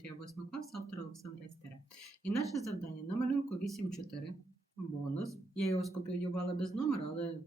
Геометрія 8 клас, автор Олександра Істера. І наше завдання на малюнку 8.4. Бонус. Я його скопіювала без номера, але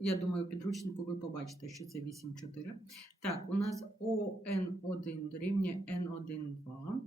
я думаю, підручнику ви побачите, що це 8.4. Так, у нас ОН1 дорівнює Н1,2.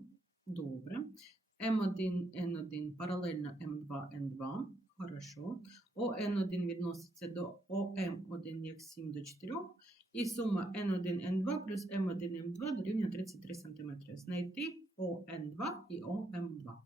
Добре. М1, Н1 паралельно М2, Н2. Хорошо. ОН1 відноситься до ОМ1 як 7 до 4. І сума N1, N2 плюс M1, M2 дорівнює 33 см. Знайти ОН2 і ОМ2.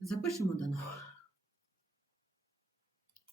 Запишемо дано.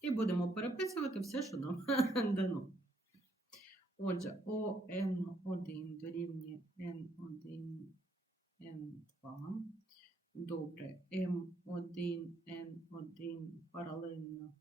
І будемо переписувати все, що нам дано. Отже, ОН1 дорівнює N1, N2. Добре, М1, N1 паралельно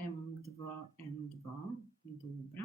М2, N2. Добре.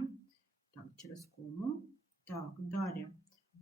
Так, через кому. Так, далі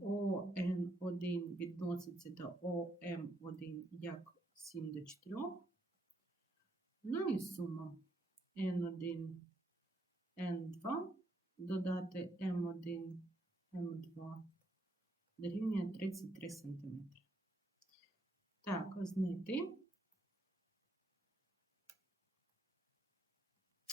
ОН1 відноситься до ОМ1 як 7 до 4. Ну і сума N1, N2 додати М1, М2 дорівнює 33 см. Так, знайти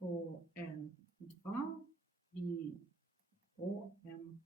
ОН2 і ОМ2.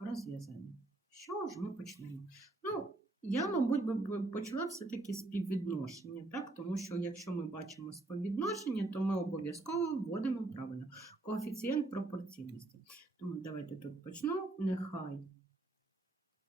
Розв'язання. Що ж ми почнемо? Ну, я, мабуть, би почала все-таки співвідношення, так? тому що якщо ми бачимо співвідношення, то ми обов'язково вводимо правильно коефіцієнт пропорційності. Тому давайте тут почну. Нехай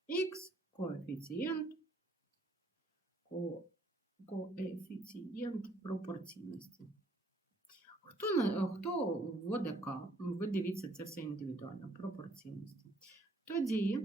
х коефіцієнт, ко, коефіцієнт пропорційності. Хто, хто вводить К? Ви дивіться, це все індивідуально, пропорційності. Тоді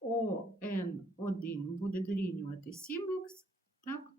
ОН1 буде дорівнювати 7х, так?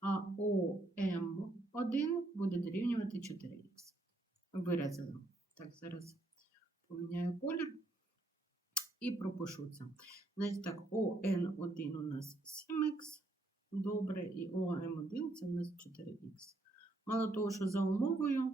А ОМ1 буде дорівнювати 4х. Виразили. Так, зараз поміняю колір і пропишу це. Значить так, ОН1 у нас 7х, добре, і ОМ1 це у нас 4х. Мало того, що за умовою,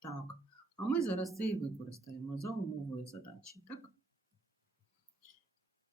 так. А ми зараз це і використаємо за умовою задачі, так?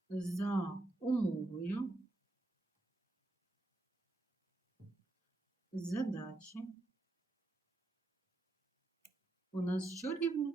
За умовою задачі у нас що рівне?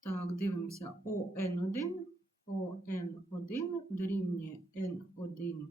Так, дивимося ОН1, ОН1 дорівнює N1,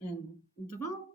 N2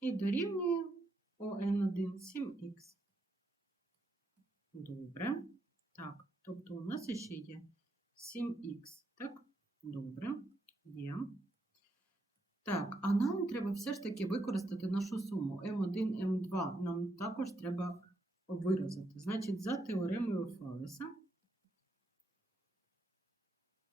і дорівнює ОН1 7х. Добре. Так, тобто у нас ще є 7х, так? Добре, є. Так, а нам треба все ж таки використати нашу суму М1, М2. Нам також треба виразити. Значить, за теоремою Фалеса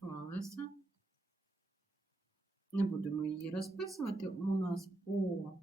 Фалеса. Не будемо її розписувати. У нас О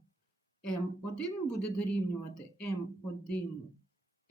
М1 буде дорівнювати М1,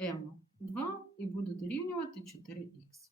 М2 і буде дорівнювати 4х.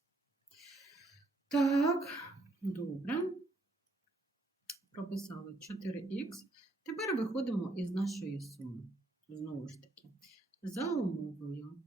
Так, добре. Прописали 4х. Тепер виходимо із нашої суми. Знову ж таки, за умовою.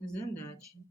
Задачі.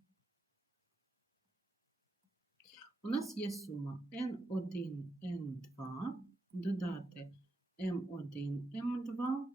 У нас є сума N1, N2, додати M1, M2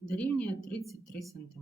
дорівнює 33 см.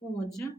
Отже,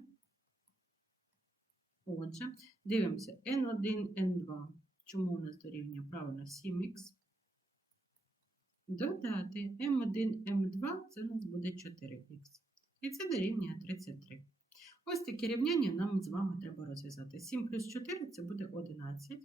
отже, дивимося N1, N2. Чому у нас дорівнює правильно 7х? Додати M1, M2 це у нас буде 4х. І це дорівнює 33. Ось таке рівняння нам з вами треба розв'язати. 7 плюс 4 це буде 11.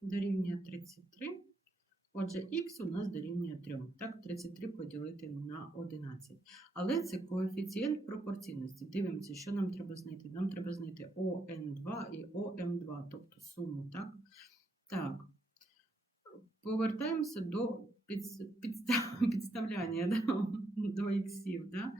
Дорівнює 33. Отже, х у нас дорівнює 3. Так, 33 поділити на 11. Але це коефіцієнт пропорційності. Дивимося, що нам треба знайти. Нам треба знайти ОН2 і ОМ2, тобто суму. Так, так. повертаємося до підстав- підставляння да? до іксів. Да?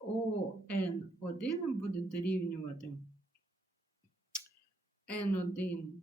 ОН1 буде дорівнювати N1,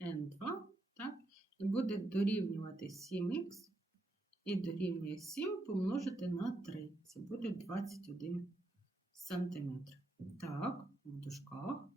N2, так? І буде дорівнювати 7х і дорівнює 7 помножити на 3. Це буде 21 сантиметр. Так, в дужках.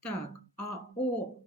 Так, а О.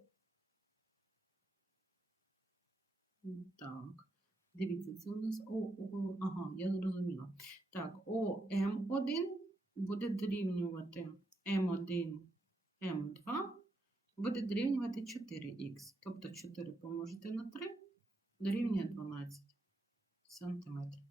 Так. Дивіться, це у нас О, ага, я зрозуміла. Так, ОМ1 буде дорівнювати М1, М2 буде дорівнювати 4х. Тобто 4 помножити на 3 дорівнює 12 сантиметрів.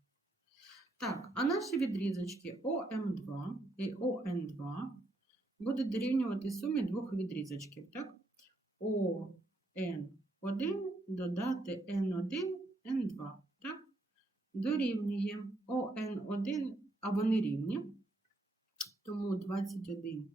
Так, а наші відрізочки ОМ2 і ОН2 буде дорівнювати сумі двох відрізочків. Так? ОН1 додати Н1, Н2. Так? Дорівнює ОН1, а вони рівні. Тому 21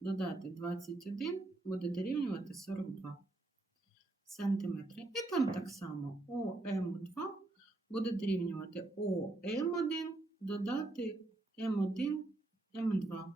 додати 21 буде дорівнювати 42 сантиметри. І там так само ОМ2 буде дорівнювати ОМ1 додати М1, М2.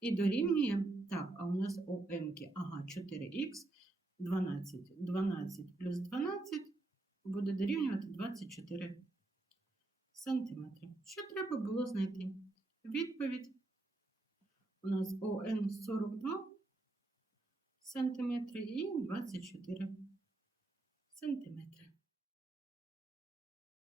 І дорівнює, так, а у нас ОМ, ага, 4х, 12. 12 плюс 12 буде дорівнювати 24 сантиметри. Що треба було знайти? Відповідь у нас ОН 42 сантиметри і 24 сантиметри.